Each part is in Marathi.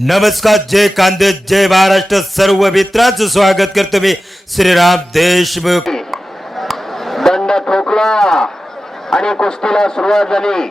नमस्कार जय कांदे जय महाराष्ट्र सर्व मित्रांचं स्वागत करतो मी श्रीराम देशमुख. दंड ठोकला आणि कुस्तीला सुरुवात झाली.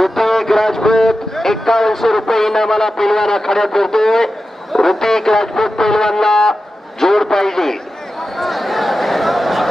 ऋतिक राजपूत एक्कावनशे रुपये इनामाला पैलवान आखाड्यात करतोय ऋतिक राजपूत पैलवानला जोड पाहिजे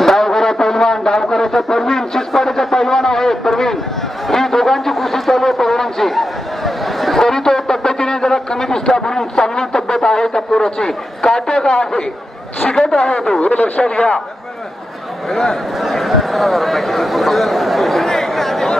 डावघरा पैलवान डावकराचा परवीन शिसपाड्याचा पैलवान आहे परवीन ही दोघांची कुस्ती चालू आहे पैलवानांची तरी तो तब्येतीने जरा कमी म्हणून चांगली तब्येत आहे त्या पोराची? काटक आहे. शिकत आहे तो. हे लक्षात घ्या.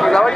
धोराव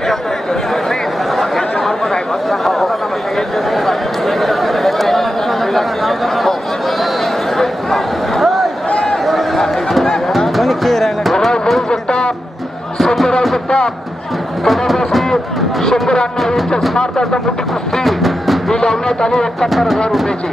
शंकरांना यांच्या स्मारकाचा मोठी कुस्ती. ही लावण्यात आली एकाहत्तर हजार रुपयाची.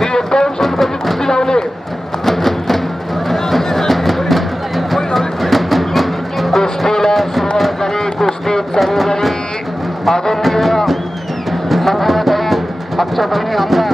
ही एकावन्न रुपयाची कुस्ती लावली. कुस्तीला सुरुवात झाली कुस्ती चालू झाली. आदरणीय मंगलाताई आमच्या बहिणी आमदार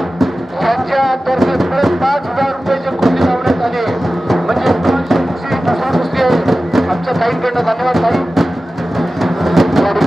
यांच्यातर्फे परत पाच हजार रुपयाची कुस्ती लावण्यात आली. म्हणजे एकोणीसशे कुस्ती दुसरा कुस्ती आहे. आमच्या ताईंकडनं धन्यवाद ताई.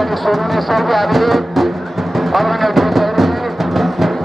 या ठिकाणी सोनवणे सर्व आलेले माननीय अध्यक्ष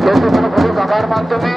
त्यांचे मनपूर्वक आभार मानतो मी.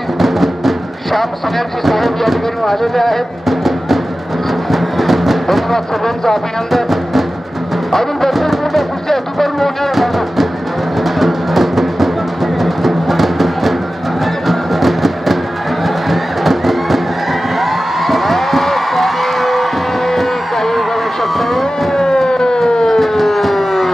श्याम सनॅरजी साहेब या ठिकाणी आलेले आहेत. धन्यवाद सर्वांचं अभिनंदन. अजून भरपूर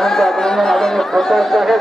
पत्रकार अभिनंदन आदरणीय प्रकाश साहेब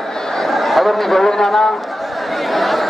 आदरणीय गवळी नाना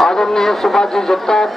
आदरणीय सुभाषजी जगताप